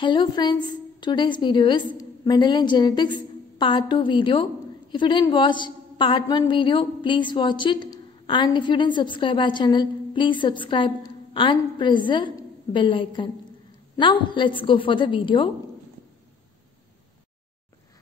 Hello friends, today's video is Mendelian Genetics part 2 video. If you didn't watch part 1 video, please watch it and if you didn't subscribe our channel, please subscribe and press the bell icon. Now let's go for the video.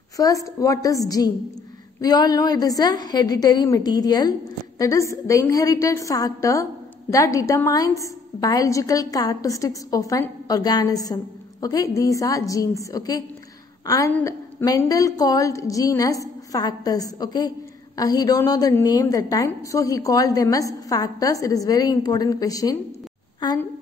First, what is gene? We all know it is a hereditary material that is the inherited factor that determines biological characteristics of an organism okay these are genes okay? And mendel called gene as factors okay? Uh, he don't know the name that time so he called them as factors. It is very important question. And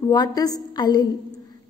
what is allele?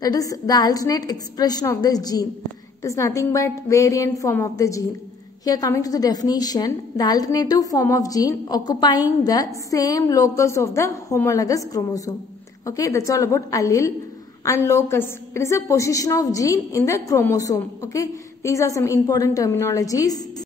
That is the alternate expression of the gene. It is nothing but variant form of the gene. Here coming to the definition the alternative form of gene occupying the same locus of the homologous chromosome. Okay that's all about allele and locus. It is a position of gene in the chromosome. Okay. These are some important terminologies.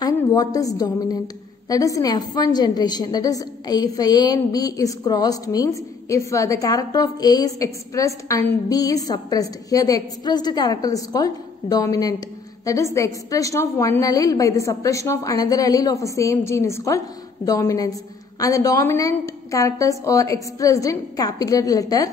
And what is dominant? That is in F1 generation. That is if A and B is crossed means if uh, the character of A is expressed and B is suppressed. Here the expressed character is called dominant. That is the expression of one allele by the suppression of another allele of a same gene is called dominance. And the dominant characters are expressed in capital letter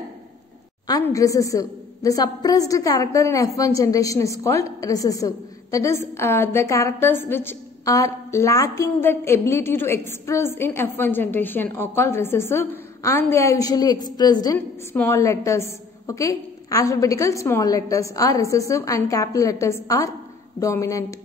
and recessive. The suppressed character in F1 generation is called recessive. That is uh, the characters which are lacking that ability to express in F1 generation are called recessive and they are usually expressed in small letters. Okay. Alphabetical small letters are recessive and capital letters are dominant.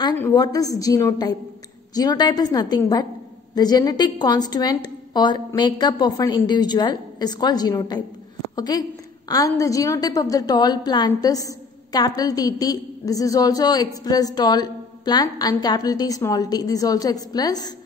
And what is genotype? Genotype is nothing but the genetic constituent or makeup of an individual is called genotype okay? And the genotype of the tall plant is capital TT this is also express tall plant and capital T small t. This also express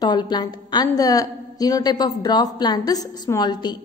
tall plant. And the genotype of dwarf plant is small t.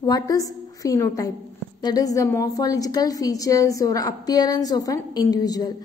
What is phenotype? That is the morphological features or appearance of an individual.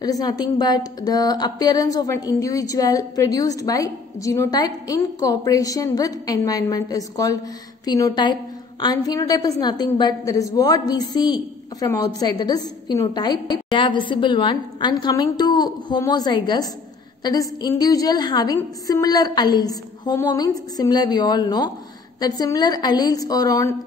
That is nothing but the appearance of an individual produced by genotype in cooperation with environment is called phenotype and phenotype is nothing but that is what we see from outside. That is phenotype. They are visible one. And coming to homozygous that is individual having similar alleles. Homo means similar we all know. That similar alleles are on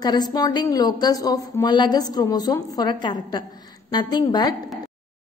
corresponding locus of homologous chromosome for a character. Nothing but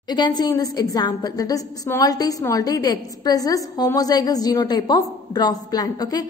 you can see in this example that is small t small t it expresses homozygous genotype of dwarf plant okay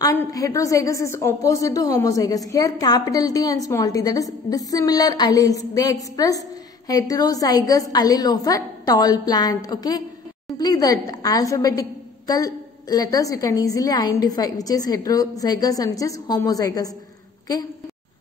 and heterozygous is opposite to homozygous. Here capital T and small t that is dissimilar alleles. They express heterozygous allele of a tall plant. Okay. Simply that alphabetical letters you can easily identify which is heterozygous and which is homozygous. Okay.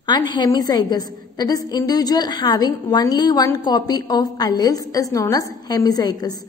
And hemizygous that is individual having only one copy of alleles is known as hemizygous.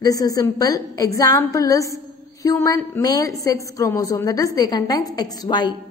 This is simple example is human male sex chromosome that is they contains XY.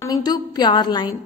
Coming to pure line.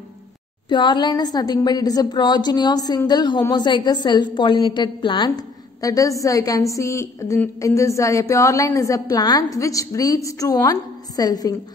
Pure line is nothing but it is a progeny of single homozygous self-pollinated plant. That is uh, you can see in this uh, pure line is a plant which breeds true on selfing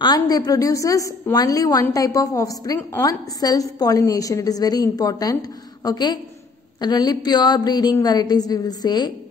and they produces only one type of offspring on self-pollination. It is very important. Okay. And only pure breeding varieties we will say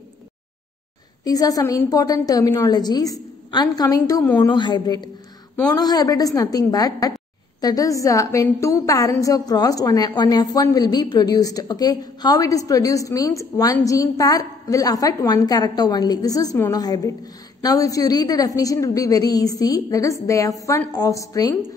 these are some important terminologies and coming to monohybrid. Monohybrid is nothing but that is uh, when two parents are crossed one, one F1 will be produced. Okay. How it is produced means one gene pair will affect one character only. This is monohybrid. Now if you read the definition it will be very easy. That is the F1 offspring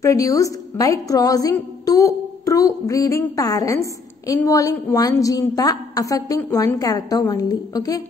produced by crossing two true breeding parents involving one gene pair affecting one character only. Okay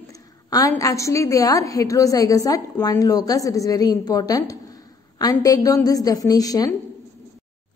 and actually they are heterozygous at one locus. It is very important. And take down this definition.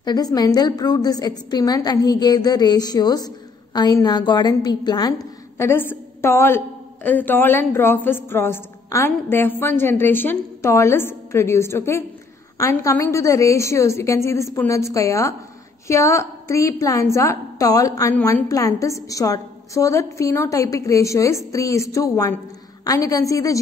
That is Mendel proved this experiment and he gave the ratios uh, in uh, garden pea plant. That is tall uh, tall and dwarf is crossed. And the F1 generation tall is produced okay? And coming to the ratios you can see this Punnett square. Here three plants are tall and one plant is short. So that phenotypic ratio is 3 is to 1 and you can see the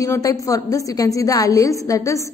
genotype for this you can see the alleles that is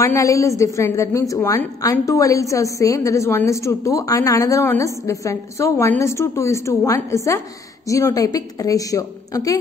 one allele is different that means 1 and two alleles are same that is 1 is to 2 and another one is different. So 1 is to 2 is to 1 is a genotypic ratio. Okay.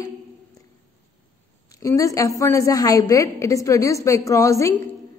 In this F1 is a hybrid. It is produced by crossing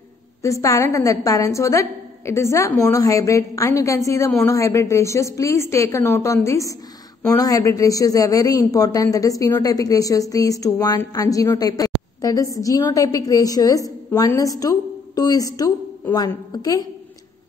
this parent and that parent so that it is a monohybrid and you can see the monohybrid ratios. Please take a note on these monohybrid ratios. Are very important. That is phenotypic ratios 3 is to 1 and genotypic. That is genotypic ratio is 1 is to 2 is to 1. Okay.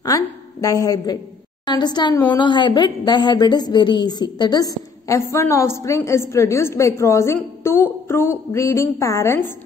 And dihybrid. Understand monohybrid, dihybrid is very easy. That is F1 offspring is produced by crossing two true breeding parents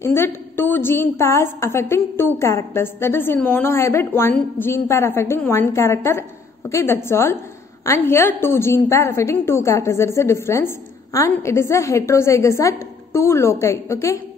in that two gene pairs affecting two characters. That is in monohybrid one gene pair affecting one character. Okay, that's all. And here two gene pair affecting two characters. There is a difference. And it is a heterozygous at two loci. Okay.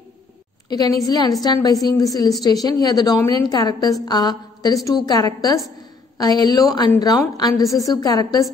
You can easily understand by seeing this illustration. Here the dominant characters are, there is two characters, uh, yellow and round and recessive characters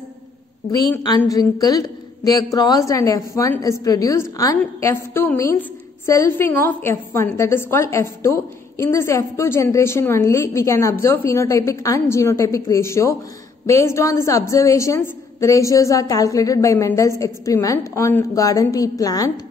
green and wrinkled. They are crossed and F1 is produced and F2 means selfing of F1 that is called F2. In this F2 generation only we can observe phenotypic and genotypic ratio. Based on these observations the ratios are calculated by Mendel's experiment on garden pea plant.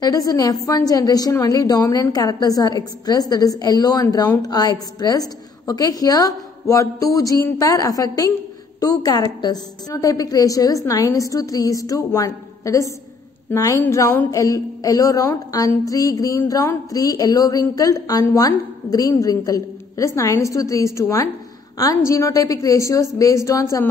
That is in F1 generation only dominant characters are expressed that is yellow and round are expressed. Okay here what two gene pair affecting two characters. Phenotypic ratio is 9 is to 3 is to 1. That is 9 round yellow round and 3 green round, 3 yellow wrinkled and 1 green wrinkled. That is 9 is to 3 is to 1. And genotypic ratios based on some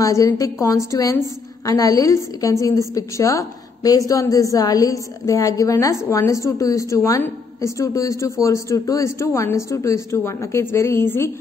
uh, genetic constituents and alleles. You can see in this picture. Based on these uh, alleles, they have given us 1 is to 2 is to 1 is to 2 is to 4 is to 2 is to 1 is to 2 is to 1. Okay, it's very easy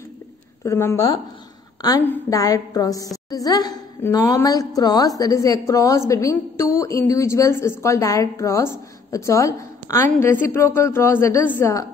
to remember and direct cross. This is a normal cross that is a cross between two individuals is called direct cross that's all and reciprocal cross that is uh,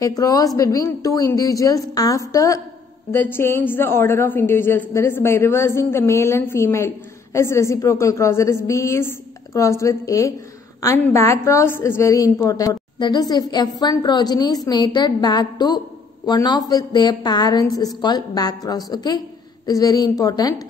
a cross between two individuals after the change the order of individuals that is by reversing the male and female is reciprocal cross that is B is crossed with A and back cross is very important. That is if F1 progeny is mated back to one of their parents is called back cross okay? It is very important.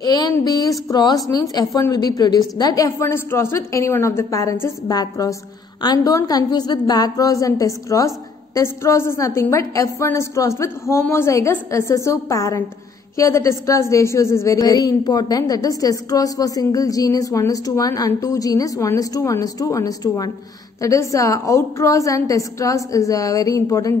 A and b is cross means f1 will be produced. That f1 is crossed with any one of the parents is back cross. And don't confuse with back cross and test cross test cross is nothing but f1 is crossed with homozygous recessive parent here the test cross ratios is very very important that is test cross for single gene is 1 is to 1 and 2 gene is 1 is to 1 is to 1 is to 1 that is uh, outcross and test cross is a very important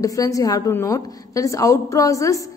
difference you have to note. That is outcross is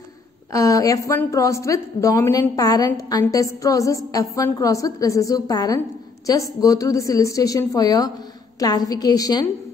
uh, F1 crossed with dominant parent and test cross is F1 crossed with recessive parent. Just go through this illustration for your clarification.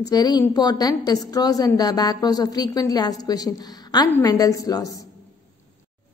It's very important. Test cross and uh, back cross are frequently asked question. And Mendel's laws.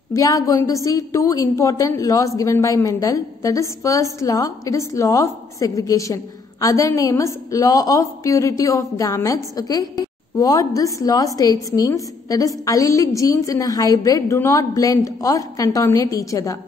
We are going to see two important laws given by Mendel. That is first law. It is law of segregation. Other name is law of purity of gametes. Okay. What this law states means that is allelic genes in a hybrid do not blend or contaminate each other.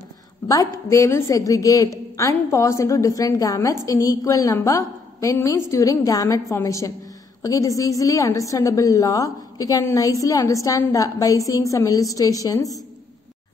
But they will segregate and pass into different gametes in equal number when means during gamete formation. Okay, this is easily understandable law. You can nicely understand by seeing some illustrations.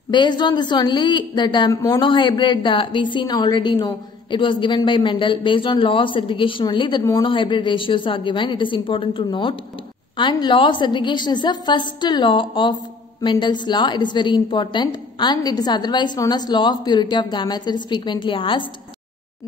Based on this only that um, monohybrid uh, we seen already know it was given by Mendel based on law of segregation only that monohybrid ratios are given. It is important to note. And law of segregation is the first law of Mendel's law. It is very important and it is otherwise known as law of purity of gametes. It is frequently asked.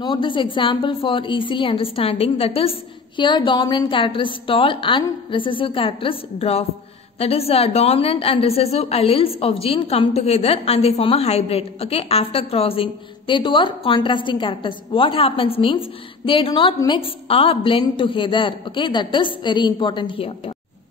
Note this example for easily understanding. That is here dominant character is tall and recessive character is dwarf. That is uh, dominant and recessive alleles of gene come together and they form a hybrid. Okay, after crossing. They two are contrasting characters. What happens means they do not mix or blend together. Okay, that is very important here.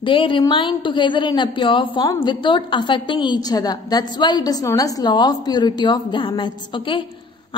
They remain together in a pure form without affecting each other. That's why it is known as law of purity of gametes. Okay,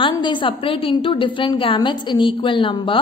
and they separate into different gametes in equal number.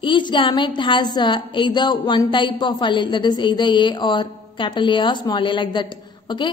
Each gamete has uh, either one type of allele that is either A or capital A or small a like that. Okay.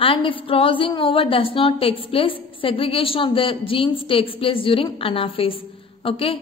And if crossing over does not takes place, segregation of the genes takes place during anaphase. Okay.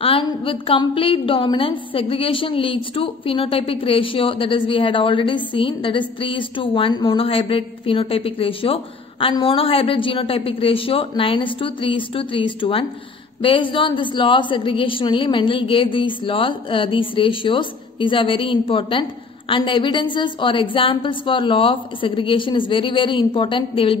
and with complete dominance segregation leads to phenotypic ratio that is we had already seen that is 3 is to 1 monohybrid phenotypic ratio and monohybrid genotypic ratio 9 is to 3 is to 3 is to 1 based on this law of segregation only Mendel gave these laws uh, these ratios. These are very important. And evidences or examples for law of segregation is very very important. They will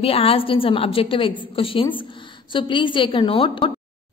be asked in some objective questions. So please take a note.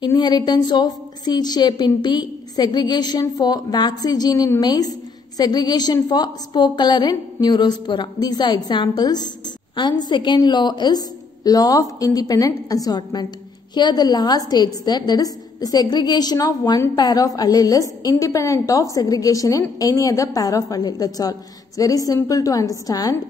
Inheritance of seed shape in pea segregation for waxy gene in maize segregation for spore color in neurospora. These are examples and second law is law of independent assortment here the law states that that is the segregation of one pair of allele is independent of segregation in any other pair of allele. That's all. It's very simple to understand.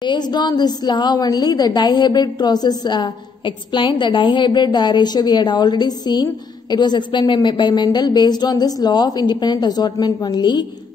Based on this law only the dihybrid process uh, explained. The dihybrid uh, ratio we had already seen. It was explained by, by Mendel based on this law of independent assortment only.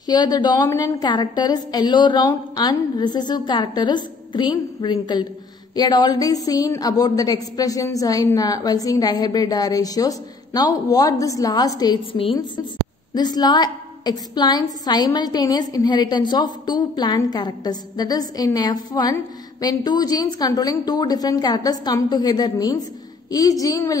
Here the dominant character is yellow round and recessive character is green wrinkled. We had already seen about that expressions in uh, while seeing dihybrid uh, ratios. Now what this law states means, this law explains simultaneous inheritance of two plant characters. That is in F1, when two genes controlling two different characters come together means each gene will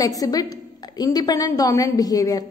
exhibit independent dominant behavior.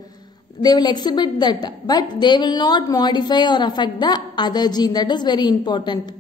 They will exhibit that but they will not modify or affect the other gene. That is very important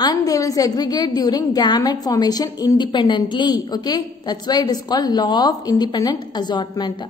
and they will segregate during gamete formation independently. Okay, that's why it is called law of independent assortment.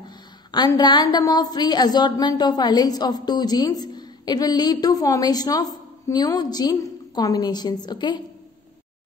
And random or free assortment of alleles of two genes, it will lead to formation of new gene combinations. Okay,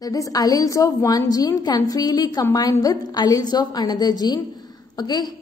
that is alleles of one gene can freely combine with alleles of another gene. Okay,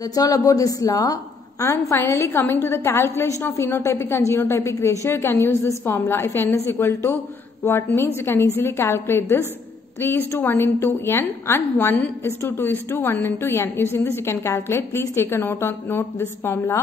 that's all about this law. And finally coming to the calculation of phenotypic and genotypic ratio, you can use this formula. If n is equal to what means you can easily calculate this 3 is to 1 into n and 1 is to 2 is to 1 into n. Using this you can calculate. Please take a note on note this formula.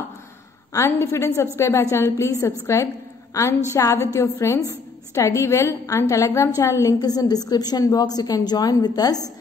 And if you didn't subscribe our channel, please subscribe and share with your friends. Study well and telegram channel link is in description box. You can join with us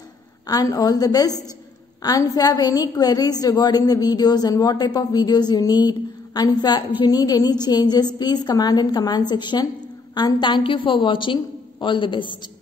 and all the best. And if you have any queries regarding the videos and what type of videos you need and if, you need any changes, please comment in comment section. And thank you for watching. All the best.